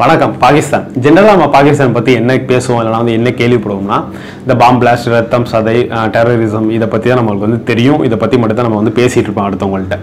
வணக்கம் பாகிஸ்தான். ஜென்ரலாக நம்ம பாகிஸ்தான் பற்றி என்ன பேசுவோம் இல்லைனா வந்து என்ன கேள்விப்படுவோம்னா இந்த பாம் பிளாஸ்ட் ரத்தம் சதை டெரரிசம் இதை பற்றி தான் நம்மளுக்கு வந்து தெரியும். இதை பற்றி மட்டும் தான் நம்ம வந்து பேசிகிட்டு இருப்போம் அடுத்தவங்கள்ட்ட.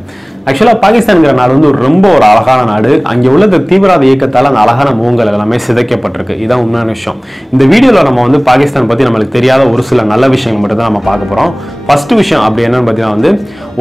ஆக்சுவலாக பாகிஸ்தான்ங்கிற நாடு வந்து ரொம்ப ஒரு அழகான நாடு. அங்கே உள்ள இந்த தீவிரவாத இயக்கத்தால் அந்த அழகான முகங்கள் எல்லாமே சிதைக்கப்பட்டிருக்கு. இதான் உண்மையான விஷயம். இந்த வீடியோவில் நம்ம வந்து பாகிஸ்தான் பற்றி நம்மளுக்கு தெரியாத ஒரு சில நல்ல விஷயங்கள் மட்டும் தான் நம்ம பார்க்க போகிறோம் ஃபஸ்ட்டு விஷயம் அப்படி என்னன்னு பார்த்தீங்கன்னா வந்து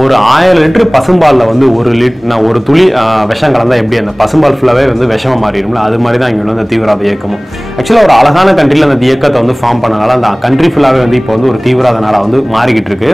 ஒரு ஆயிரம் லிட்டர் பசும்பாலில் வந்து ஒரு லிட் நான் ஒரு துளி விஷம் கலந்தால் எப்படி அந்த பசும்பால் ஃபுல்லாகவே வந்து விஷமாக மாறிடும்ல அது மாதிரி தான் இங்கே வந்து அந்த தீவிரவாத இயக்கமும். ஆக்சுவலாக ஒரு அழகான கண்ட்ரியில் அந்த இயக்கத்தை வந்து ஃபார்ம் பண்ணனால அந்த கண்ட்ரி ஃபுல்லாகவே வந்து இப்போ வந்து ஒரு தீவிரவாத நாளாக வந்து மாறிக்கிட்டு இருக்கு.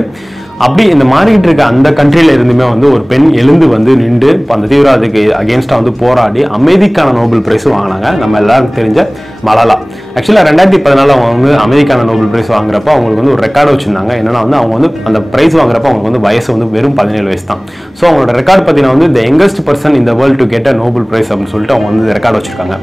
அப்படி இந்த மாறிக்கிட்டு இருக்க அந்த கண்ட்ரியில இருந்துமே வந்து ஒரு பெண் எழுந்து வந்து நின்று அந்த தீவிரவாதத்துக்கு அகேன்ஸ்டாக வந்து போராடி அமைதிக்கான நோபல் பிரைஸ் வாங்கினாங்க. நம்ம எல்லாருக்கும் தெரிஞ்ச மலாலா. ஆக்சுவலாக ரெண்டாயிரத்தி பதினாலு அவங்க வந்து அமைதிக்கான நோபல் பிரைஸ் வாங்குறப்ப அவங்களுக்கு வந்து ஒரு ரெக்கார்டு வச்சிருந்தாங்க. என்னன்னா வந்து அவங்க வந்து அந்த பிரைஸ் வாங்குறப்ப அவங்களுக்கு வந்து வயசு வந்து வெறும் பதினேழு வயசு தான். ஸோ அவங்களோட ரெக்கார்டு பார்த்தீங்கன்னா வந்து த யங்கஸ்ட் பர்சன் இந்த world to get a Nobel prize அப்படின்னு சொல்லிட்டு அவங்க வந்து ரெக்கார்டு வச்சிருக்காங்க.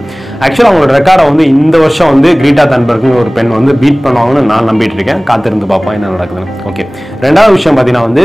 ஆக்சுவலாக அவங்களோட ரெக்கார்டை வந்து இந்த வருஷம் வந்து கிரீட்டா தன்பர்க்னு ஒரு பெண் வந்து பீட் பண்ணுவாங்கன்னு நான் நம்பிட்டு இருக்கேன். காத்திருந்து பார்ப்போம் என்ன நடக்குதுன்னு. ஓகே ரெண்டாவது விஷயம் பார்த்தீங்கன்னா வந்து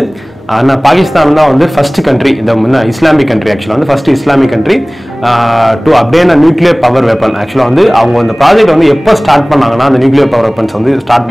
ஆனால் பாகிஸ்தான் தான் வந்து ஃபர்ஸ்ட் கண்ட்ரி இந்த முன்ன இஸ்லாமிக் கண்ட்ரி ஆக்சுவலாக வந்து first Islamic country to obtain a nuclear power weapon ஆக்சுவலாக வந்து அவங்க அந்த ப்ராஜெக்ட் வந்து எப்போ ஸ்டார்ட் பண்ணாங்கன்னா அந்த நியூக்ளியர் பவர் வெப்பன்ஸ் வந்து ஸ்டார்ட்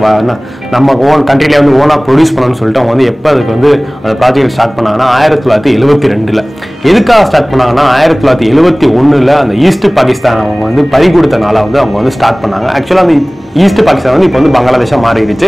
நம்ம ஓன் கண்ட்ரிலே வந்து ஓனாக ப்ரொடியூஸ் பண்ணணும்னு சொல்லிட்டு அவங்க வந்து எப்போ அதுக்கு வந்து அந்த ப்ராஜெக்ட் ஸ்டார்ட் பண்ணாங்கன்னா ஆயிரத்தி தொள்ளாயிரத்தி எழுபத்தி ரெண்டில். எதுக்காக ஸ்டார்ட் பண்ணாங்கன்னா ஆயிரத்தி தொள்ளாயிரத்தி எழுபத்தி ஒன்றில் அந்த ஈஸ்ட் பாகிஸ்தான் அவங்க வந்து பறி கொடுத்த நாளாக வந்து அவங்க வந்து ஸ்டார்ட் பண்ணாங்க. ஆக்சுவலாக அந்த ஈஸ்ட் பாகிஸ்தான் வந்து இப்போ வந்து பங்களாதேஷாக மாறிடுச்சு.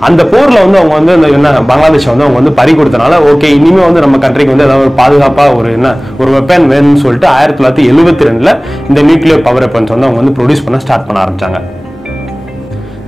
அந்த போர்ல வந்து அவங்க வந்து அந்த என்ன பங்களாதேஷ் வந்து அவங்க வந்து பறி கொடுத்தனால ஓகே இனிமே வந்து நம்ம கண்ட்ரிக்கு வந்து ஏதாவது ஒரு பாதுகாப்பா ஒரு என்ன ஒரு வெப்பன் வேணும்னு சொல்லிட்டு ஆயிரத்தி தொள்ளாயிரத்தி எழுபத்தி ரெண்டுல இந்த நியூக்ளியர் பவர் வெப்பன்ஸ் வந்து அவங்க வந்து ப்ரொடியூஸ் பண்ண ஸ்டார்ட் பண்ண ஆரம்பிச்சாங்க.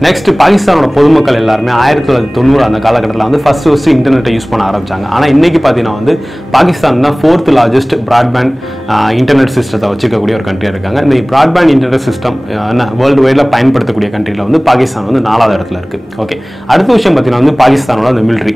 நெக்ஸ்ட் பாகிஸ்தானோட பொதுமக்கள் எல்லாருமே ஆயிரத்தி தொள்ளாயிரத்தி தொண்ணூறு அந்த காலகட்டத்தில் வந்து ஃபர்ஸ்ட் ஃபர்ஸ்ட் இன்டர்நெட்டை யூஸ் பண்ண ஆரம்பிச்சாங்க. ஆனால் இன்றைக்கி பார்த்தீங்கன்னா வந்து பாகிஸ்தான் தான் ஃபோர்த் லார்ஜஸ்ட் ப்ராட்பேண்ட் இன்டர்நெட் சிஸ்டத்தை வச்சுக்கக்கூடிய ஒரு கண்ட்ரியாக இருக்காங்க. இந்த ப்ராட்பேண்ட் இன்டர்நெட் சிஸ்டம் என்ன வேர்ல்டு வைடில் பயன்படுத்தக்கூடிய கண்ட்ரியில் வந்து பாகிஸ்தான் வந்து நாலாவது இடத்துல இருக்குது ஓகே அடுத்த விஷயம் பார்த்தீங்கன்னா வந்து பாகிஸ்தானோட அந்த மிலிட்ரி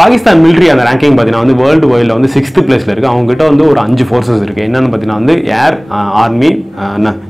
பாகிஸ்தான் மிலிட்ரி அந்த ரேங்கிங் பார்த்தீங்கன்னா வந்து வேர்ல்டு வைடில் வந்து சிக்ஸ்த் பிளேஸில் இருக்குது அவங்ககிட்ட வந்து ஒரு அஞ்சு ஃபோர்ஸஸ் இருக்குது என்னென்னு பார்த்தீங்கன்னா வந்து ஏர் ஆர்மி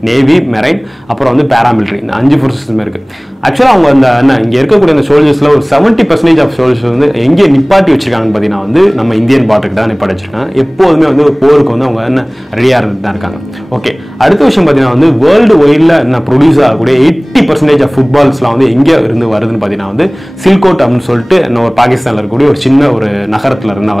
நேவி மெரைன் அப்புறம் வந்து பேராமிலிட்ரி இந்த அஞ்சு ஃபோர்ஸஸுமே இருக்குது ஆக்சுவலாக அவங்க அந்த என்ன இங்கே இருக்கக்கூடிய அந்த சோல்ஜர்ஸில் ஒரு செவன்ட்டி பர்சன்டேஜ் ஆஃப் சோல்ஜர்ஸ் வந்து எங்கே நிப்பாட்டி வச்சிருக்காங்கன்னு பார்த்தீங்கன்னா வந்து நம்ம இந்தியன் பார்டருக்கு தான் நிப்பாட்டி வச்சிருக்காங்க. எப்போதுமே வந்து ஒரு போருக்கு வந்து அவங்க என்ன ரெடியாக இருந்துட்டு தான் இருக்காங்க. ஓகே அடுத்த விஷயம் பார்த்தீங்கன்னா வந்து வேர்ல்டு வைடில் என்ன ப்ரொடியூஸ் ஆகக்கூடிய எயிட்டி பர்சன்டேஜ் ஆஃப் ஃபுட்பால்ஸ்லாம் வந்து எங்கே இருந்து வருதுன்னு பார்த்தீங்கன்னா வந்து சில்கோட் அப்படின்னு சொல்லிட்டு நம்ம ஒரு பாகிஸ்தானில் இருக்கக்கூடிய ஒரு சின்ன ஒரு நகரத்தில் இருந்தால்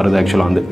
வருது ஆக்சுவலாக வந்து.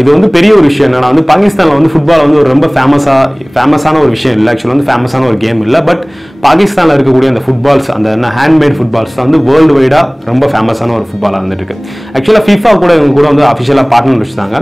இது வந்து பெரிய ஒரு விஷயம் என்னன்னா வந்து பாகிஸ்தானில் வந்து ஃபுட்பால் வந்து ஒரு ரொம்ப ஃபேமஸாக ஃபேமஸான ஒரு விஷயம் இல்லை. ஆக்சுவலாக வந்து ஃபேமஸான ஒரு கேம் இல்லை. பட் பாகிஸ்தானில் இருக்கக்கூடிய அந்த ஃபுட்பால்ஸ் அந்த என்ன ஹேண்ட்மேட் ஃபுட்பால்ஸ் தான் வந்து வேர்ல்டு வைடாக ரொம்ப ஃபேமஸான ஒரு ஃபுட்பாலாக இருந்துட்டு இருக்கு. ஆக்சுவலாக ஃபிஃபா கூட இவங்க கூட வந்து அஃபிஷியலாக பார்ட்னர் வச்சுட்டாங்க.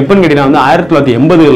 எப்படின்னு கேட்டீங்கன்னா வந்து ஆயிரத்தி தொள்ளாயிரத்தி எண்பது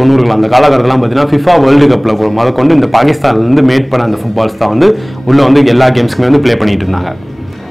தொண்ணூறுகள் அந்த காலகட்டத்தில் பார்த்தீங்கன்னா ஃபிஃபா வேர்ல்டு கப்பில் முதல் கொண்டு இந்த பாகிஸ்தான்லேருந்து மேட் பண்ண அந்த ஃபுட்பால்ஸ் தான் வந்து உள்ள வந்து எல்லா கேம்ஸ்க்குமே வந்து ப்ளே பண்ணிட்டு இருந்தாங்க.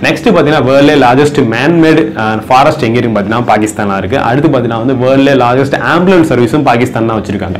நெக்ஸ்ட் பார்த்தீங்கன்னா வேர்ல்டே லார்ஜஸ்ட் மேன்மேட் ஃபாரஸ்ட் எங்கே இருக்கு பார்த்தீங்கன்னா பாகிஸ்தானில் இருக்கு. அடுத்து பார்த்தீங்கன்னா வந்து வேர்ல்டே லார்ஜஸ்ட் ஆம்புலன்ஸ் சர்வீஸும் பாகிஸ்தான் தான் வச்சிருக்காங்க.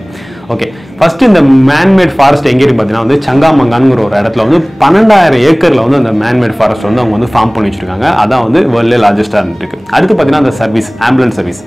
ஓகே ஃபர்ஸ்ட் இந்த மேன்மேட் ஃபாரஸ்ட் எங்கே இருக்கு பார்த்தீங்கன்னா வந்து சங்காமங்கான்ங்கிற ஒரு இடத்துல வந்து பன்னெண்டாயிரம் ஏக்கரில் வந்து அந்த மேன்மேட் ஃபாரஸ்ட் வந்து அவங்க வந்து ஃபார்ம் பண்ணி வச்சிருக்காங்க. அதான் வந்து வேர்ல்டே லார்ஜஸ்ட்டாக இருந்துருக்கு அடுத்து பார்த்தீங்கன்னா அந்த சர்வீஸ் ஆம்புலன்ஸ் சர்வீஸ்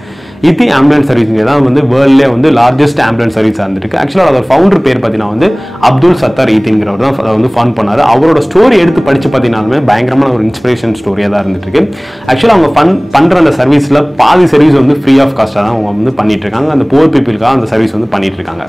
இத்தி ஆம்புலன்ஸ் சர்வீஸ் தான் வந்து வேர்ல்ட்லேயே வந்து லார்ஜஸ்ட் ஆம்புலன்ஸ் சர்வீஸாக இருந்திருக்கு. ஆக்சுவலாக அதோட ஃபவுண்டர் பேர் பார்த்தீங்கன்னா வந்து அப்துல் சத்தார் ஈத்திங்கிறவர் தான் அதை வந்து ஃபன் பண்ணார். அவரோட ஸ்டோரி எடுத்து படிச்சு பார்த்தீங்கன்னாலுமே பயங்கரமான ஒரு இன்ஸ்பிரேஷன் ஸ்டோரியாக தான் இருந்துட்டு இருக்கு. ஆக்சுவலாக அவங்க ஃபன் பண்ணுற அந்த சர்வீஸில் பாதி சர்வீஸ் வந்து ஃப்ரீ ஆஃப் காஸ்ட்டாக தான் அவங்க வந்து பண்ணிட்டு இருக்காங்க. அந்த போர் பீப்புளுக்காக அந்த சர்வீஸ் வந்து பண்ணிட்டு இருக்காங்க.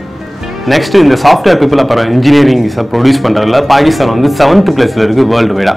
நெக்ஸ்ட் இந்த சாஃப்ட்வேர் பீப்புள் அப்புறம் இன்ஜினியரிங் ப்ரொடியூஸ் பண்ணுறதுல பாகிஸ்தான் வந்து செவன்த் பிளேஸ்ல இருக்கு வேர்ல்டு வைடா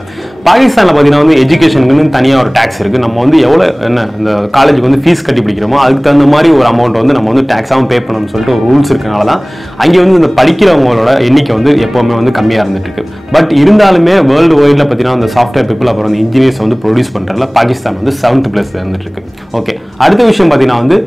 பாகிஸ்தானில் பார்த்தீங்கன்னா வந்து எஜுகேஷனுக்குன்னு தனியாக ஒரு டேக்ஸ் இருக்கு. நம்ம வந்து எவ்வளோ என்ன இந்த காலேஜுக்கு வந்து ஃபீஸ் கட்டி பிடிக்கிறோமோ அதுக்கு தகுந்த மாதிரி ஒரு அமௌண்ட் வந்து நம்ம வந்து டேக்ஸாகவும் பே பண்ணணும்னு சொல்லிட்டு ஒரு ரூல்ஸ் இருக்கனால தான் அங்கே வந்து இந்த படிக்கிறவங்களோட எண்ணிக்கை வந்து எப்போவுமே வந்து கம்மியாக இருந்துட்டு இருக்கு பட் இருந்தாலுமே வேர்ல்டு வைடில் பார்த்தீங்கன்னா அந்த சாஃப்ட்வேர் பீப்புள் அப்புறம் வந்து இன்ஜினியர்ஸ் வந்து ப்ரொடியூஸ் பண்ணுறதுல பாகிஸ்தான் வந்து செவன்த் பிளேஸ்ல இருந்துட்டு இருக்கு ஓகே அடுத்த விஷயம் பார்த்தீங்கன்னா வந்து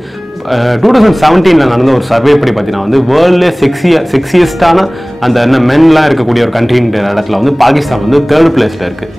டூ தௌசண்ட் செவன்டீனில் நடந்த ஒரு சர்வே படி பார்த்தீங்கன்னா வந்து வேர்ல்ட்லே செக்ஸிய செக்ஸியஸ்டான அந்த என்ன மென்லாம் இருக்கக்கூடிய ஒரு கண்ட்ரின்ற இடத்துல வந்து பாகிஸ்தான் வந்து தேர்ட் பிளேஸில் இருக்குது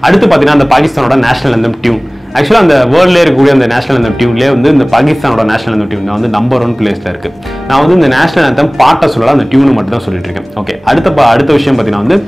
அடுத்து பார்த்தீங்கன்னா அந்த பாகிஸ்தானோட நேஷனல் anthem டியூன் ஆக்சுவலாக அந்த வேர்ல்ட்லேயே இருக்கக்கூடிய அந்த நேஷனல் anthem டியூன்லேயே வந்து இந்த பாகிஸ்தானோட நேஷனல் anthem டியூன் வந்து நம்பர் ஒன் பிளேஸில் இருக்கு. நான் வந்து இந்த நேஷனல் anthem பாட்டை சொல்லலாம் அந்த டியூனு மட்டும் தான் சொல்லிட்டு இருக்கேன். ஓகே அடுத்த ப- அடுத்த விஷயம் பார்த்தீங்கன்னா வந்து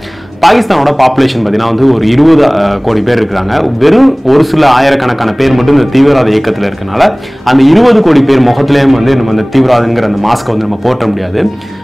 பாகிஸ்தானோட பாப்புலேஷன் பார்த்தீங்கன்னா வந்து ஒரு இருபது கோடி பேர் இருக்கிறாங்க. வெறும் ஒரு சில ஆயிரக்கணக்கான பேர் மட்டும் இந்த தீவிரவாத இயக்கத்தில் இருக்கனால அந்த இருபது கோடி பேர் முகத்திலேயும் வந்து நம்ம அந்த தீவிரவாதங்கிற அந்த மாஸ்க்கை வந்து நம்ம போட்ட முடியாது.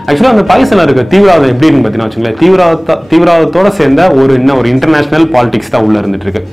ஆக்சுவலாக அந்த பாகிஸ்தானில் இருக்க தீவிரவாதம் எப்படி பார்த்தீங்கன்னா வச்சுங்களேன் தீவிரவாத தீவிரவாதத்தோட சேர்ந்த ஒரு இன்னும் ஒரு இன்டர்நேஷனல் பாலிடிக்ஸ் தான் உள்ள இருந்துட்டு இருக்கு.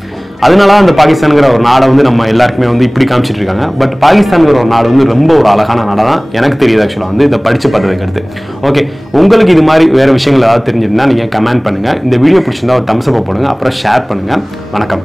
அதனால அந்த பாகிஸ்தானுங்கிற ஒரு நாடை வந்து நம்ம எல்லாருக்குமே வந்து இப்படி காமிச்சிட்டு இருக்காங்க. பட் பாகிஸ்தானுங்கிற ஒரு நாடு வந்து ரொம்ப ஒரு அழகான நாடா தான் எனக்கு தெரியுது ஆக்சுவலாக வந்து. இதை படிச்சு பார்த்ததுக்கு அடுத்து. ஓகே உங்களுக்கு இது மாதிரி வேற விஷயங்கள் ஏதாவது தெரிஞ்சிருந்தா நீங்க கமெண்ட் பண்ணுங்க. இந்த வீடியோ பிடிச்சிருந்தா ஒரு தம்ஸ்அப் போடுங்க. அப்புறம் ஷேர் பண்ணுங்க. வணக்கம்.